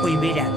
Hoy verás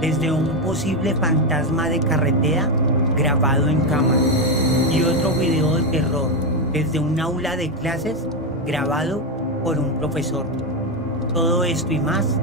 desde un posible fantasma de carretera grabado en cámara y otro video de terror desde un aula de clases grabado por un profesor. Todo esto y más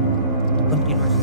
a continuación.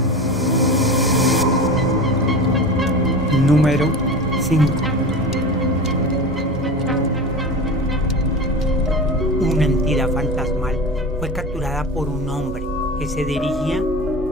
Número 5. Una entidad fantasmal fue capturada por un hombre que se dirigía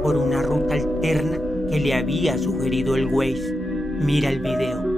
por una ruta alterna que le había sugerido el Waze. Mira el video.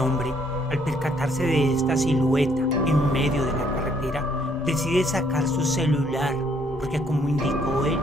Hombre, al percatarse de esta silueta en medio de la carretera, decide sacar su celular, porque como indicó él,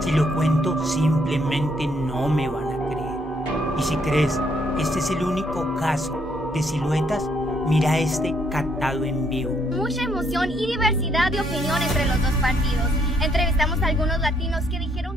si lo cuento simplemente no me van a creer. Y si crees este es el único caso de siluetas, mira este catado en vivo. Mucha emoción y diversidad de opinión entre los dos partidos. Entrevistamos a algunos latinos que dijeron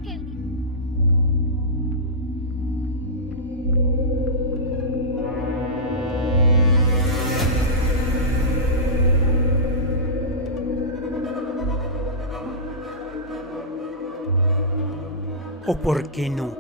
O por qué no,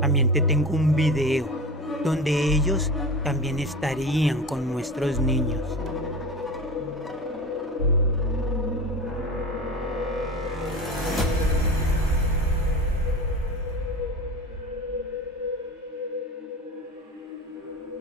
también te tengo un video donde ellos también estarían con nuestros niños.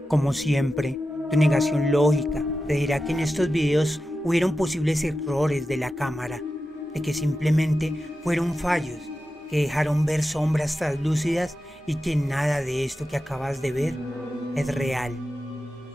Como siempre, tu negación lógica te dirá que en estos videos hubieron posibles errores de la cámara, de que simplemente fueron fallos que dejaron ver sombras translúcidas y que nada de esto que acabas de ver es real.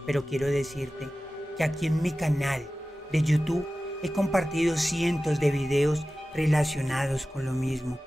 Pero quiero decirte que aquí en mi canal de YouTube he compartido cientos de videos relacionados con lo mismo,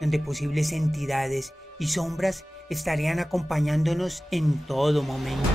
donde posibles entidades y sombras estarían acompañándonos en todo momento.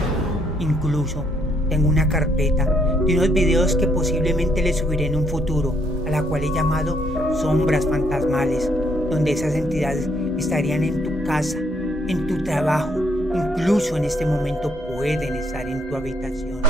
Incluso tengo una carpeta de unos videos que posiblemente les subiré en un futuro, a la cual he llamado Sombras Fantasmales, donde esas entidades estarían en tu casa, en tu trabajo, incluso en este momento pueden estar en tu habitación.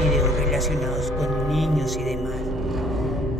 Videos relacionados con niños y demás.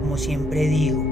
Como siempre digo,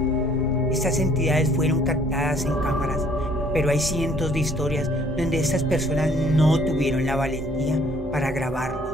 estas entidades fueron captadas en cámaras, pero hay cientos de historias donde estas personas no tuvieron la valentía para grabarlos.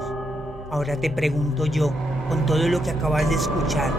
Ahora te pregunto yo, con todo lo que acabas de escuchar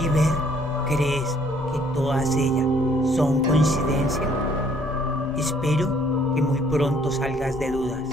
y ver, ¿crees que todas ellas son coincidencia? Espero que muy pronto salgas de dudas.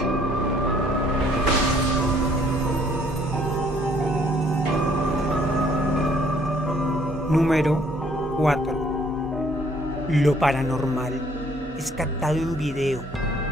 Número 4. Lo paranormal es captado en video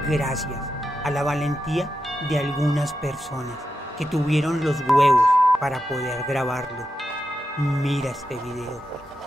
gracias a la valentía de algunas personas que tuvieron los huevos para poder grabarlo. Mira este video.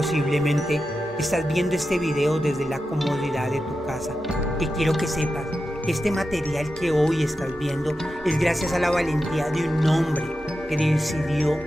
Posiblemente estás viendo este video desde la comodidad de tu casa y quiero que sepas este material que hoy estás viendo es gracias a la valentía de un hombre que decidió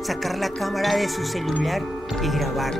sacar la cámara de su celular y grabar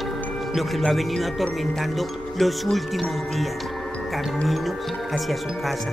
lo que lo ha venido atormentando los últimos días, camino hacia su casa,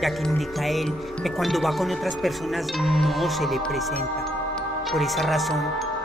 ya que indica él que cuando va con otras personas no se le presenta. Por esa razón,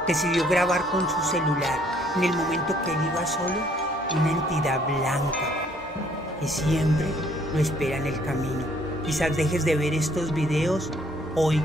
decidió grabar con su celular en el momento que él iba solo una entidad blanca que siempre lo espera en el camino. Quizás dejes de ver estos videos hoy,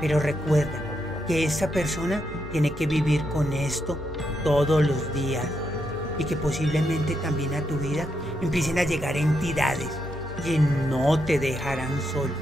pero recuerda que esa persona tiene que vivir con esto todos los días y que posiblemente también a tu vida empiecen a llegar entidades que no te dejarán solo.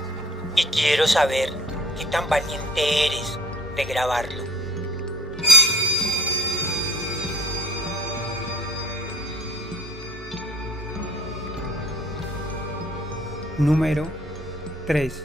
Y quiero saber qué tan valiente eres de grabarlo. Número 3.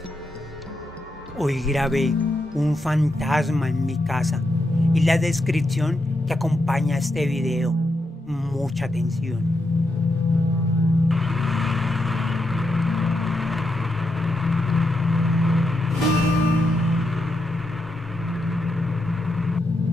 Hoy grabé un fantasma en mi casa y la descripción que acompaña este video. Mucha atención.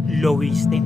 ¿Lo viste?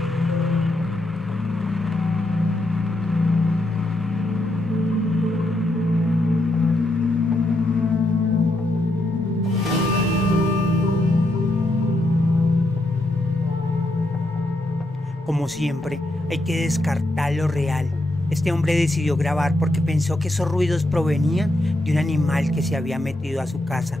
Como siempre, hay que descartar lo real. Este hombre decidió grabar porque pensó que esos ruidos provenían de un animal que se había metido a su casa.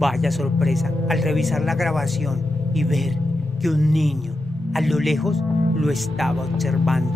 Vaya sorpresa al revisar la grabación y ver que un niño a lo lejos lo estaba observando.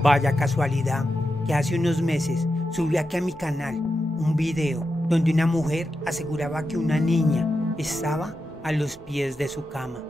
Vaya casualidad que hace unos meses subí aquí a mi canal un video donde una mujer aseguraba que una niña estaba a los pies de su cama.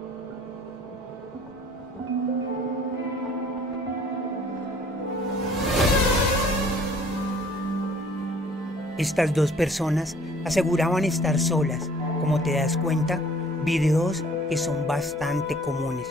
Estas dos personas aseguraban estar solas. Como te das cuenta, videos que son bastante comunes.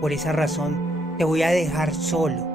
Por esa razón, te voy a dejar solo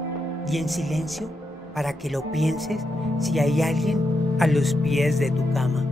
y en silencio para que lo pienses si hay alguien a los pies de tu cama.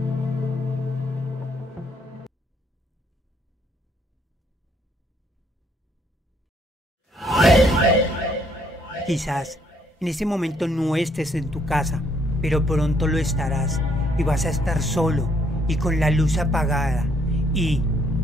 Quizás en este momento no estés en tu casa pero pronto lo estarás y vas a estar solo y con la luz apagada y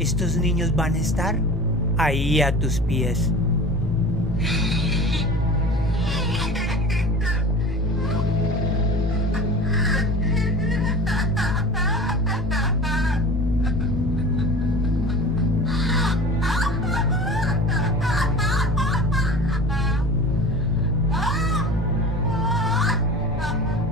estos niños van a estar ahí a tus pies.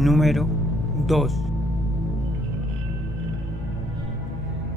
Número 2.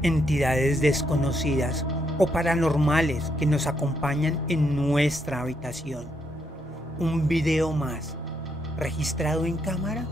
Entidades desconocidas o paranormales que nos acompañan en nuestra habitación. Un video más registrado en cámara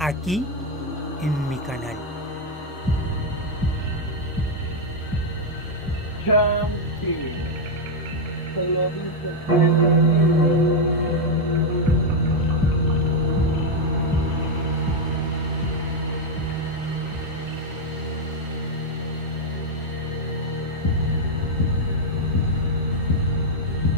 aquí en mi canal.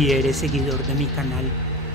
Si eres seguidor de mi canal,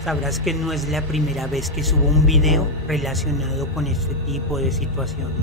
sabrás que no es la primera vez que subo un video relacionado con este tipo de situaciones.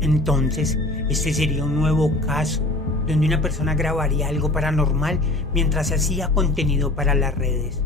Entonces, este sería un nuevo caso donde una persona grabaría algo paranormal mientras hacía contenido para las redes.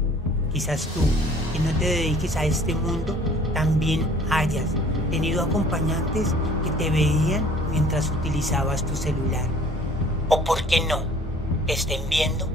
Quizás tú, que no te dediques a este mundo, también hayas tenido acompañantes que te veían mientras utilizabas tu celular. O por qué no, estén viendo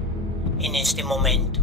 en este momento.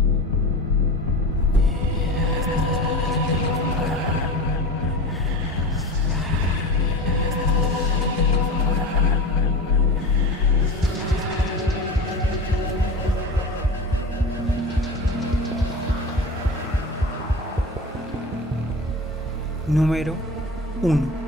Número 1.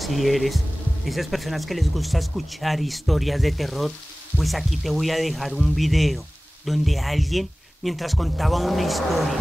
Si eres de esas personas que les gusta escuchar historias de terror, pues aquí te voy a dejar un video donde alguien, mientras contaba una historia,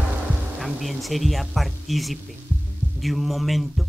también sería partícipe de un momento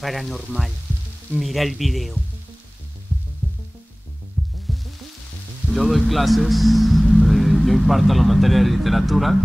paranormal. Mira el video. Yo doy clases, eh, yo imparto la materia de literatura.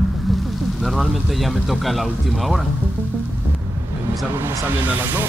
Normalmente ya me toca la última hora. Mis alumnos salen a las 2,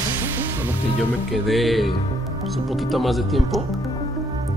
solo que yo me quedé pues, un poquito más de tiempo.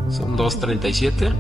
Son 2.37,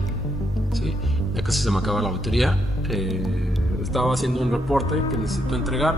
¿sí? ya casi se me acaba la batería. Eh, estaba haciendo un reporte que necesito entregar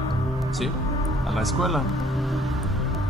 ¿sí? a la escuela.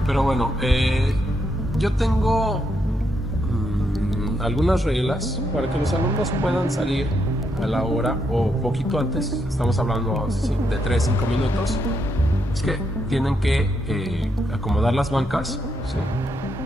Pero bueno, eh, yo tengo mm, algunas reglas para que los alumnos puedan salir a la hora o poquito antes, estamos hablando de 3-5 minutos, es que tienen que eh, acomodar las bancas,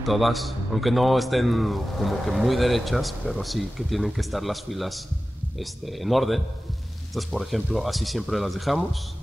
todas, aunque no estén como que muy derechas, pero sí que tienen que estar las filas este, en orden. Entonces, por ejemplo, así siempre las dejamos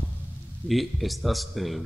y estas eh,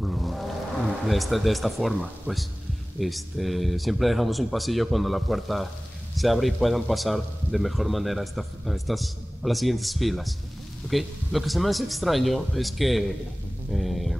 mm, de, esta, de esta forma, pues este, siempre dejamos un pasillo cuando la puerta se abre y puedan pasar de mejor manera a, estas, a las siguientes filas. ¿okay? Lo que se me hace extraño es que eh,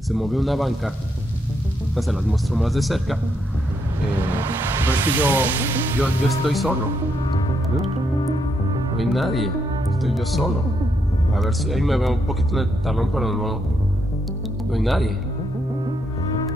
se movió una banca, se las muestro más de cerca, eh, pero es que yo, yo, yo estoy solo, ¿no? no hay nadie, estoy yo solo. A ver si ahí me veo un poquito en el talón, pero no, no hay nadie.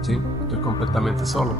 Sí, estoy completamente solo.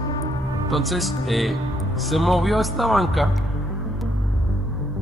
Entonces, eh, se movió esta banca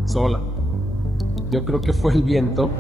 sola. Yo creo que fue el viento,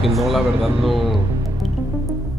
que no, la verdad no.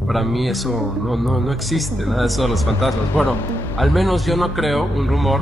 Para mí eso no, no, no existe, nada de eso de los fantasmas. Bueno, al menos yo no creo un rumor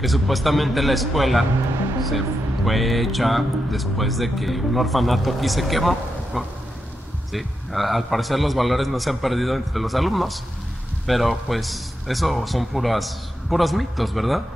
que supuestamente la escuela se fue hecha después de que un orfanato aquí se quemó. ¿Sí? Al parecer los valores no se han perdido entre los alumnos, pero pues eso son puras, puros mitos, ¿verdad?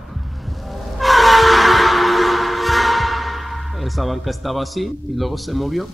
Esa banca estaba así y luego se movió.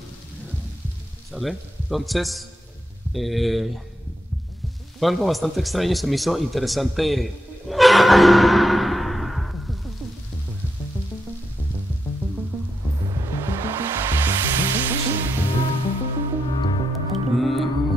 ¿Sale? Entonces, eh, fue algo bastante extraño se me hizo interesante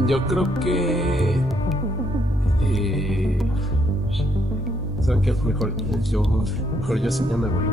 yo creo que. Eh, ¿Saben qué? Mejor yo, mejor yo sí voy.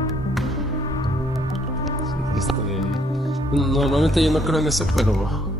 Este, normalmente yo no creo en eso, pero.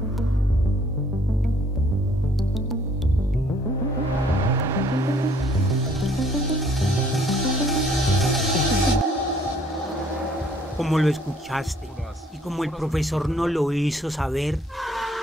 Como lo escuchaste y como el profesor no lo hizo saber,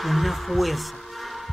una fuerza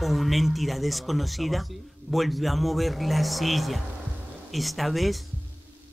o una entidad desconocida volvió a mover la silla, esta vez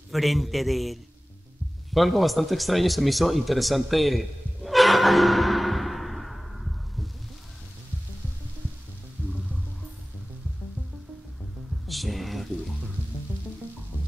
frente de él. Fue algo bastante extraño y se me hizo interesante.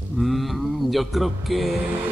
Mm, yo creo que.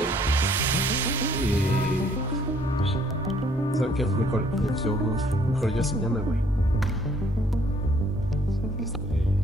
Mejor yo, sí ya me voy.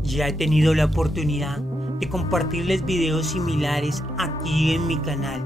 Ya he tenido la oportunidad de compartirles videos similares aquí en mi canal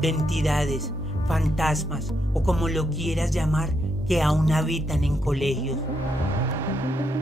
de entidades, fantasmas o como lo quieras llamar que aún habitan en colegios.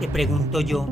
Te pregunto yo,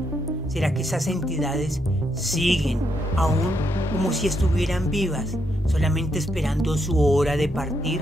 ¿será que esas entidades siguen aún como si estuvieran vivas, solamente esperando su hora de partir?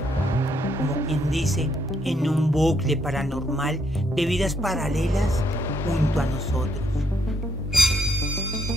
Como quien dice, en un bucle paranormal de vidas paralelas junto a nosotros.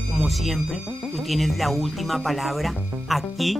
Como siempre, tú tienes la última palabra aquí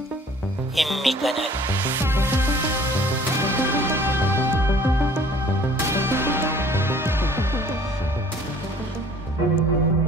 en mi canal.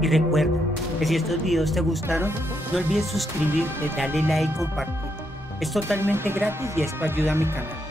Y recuerda que si estos videos te gustaron, no olvides suscribirte, darle like y compartir. Es totalmente gratis y esto ayuda a mi canal.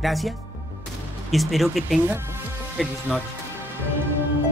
Gracias y espero que tengas feliz noche.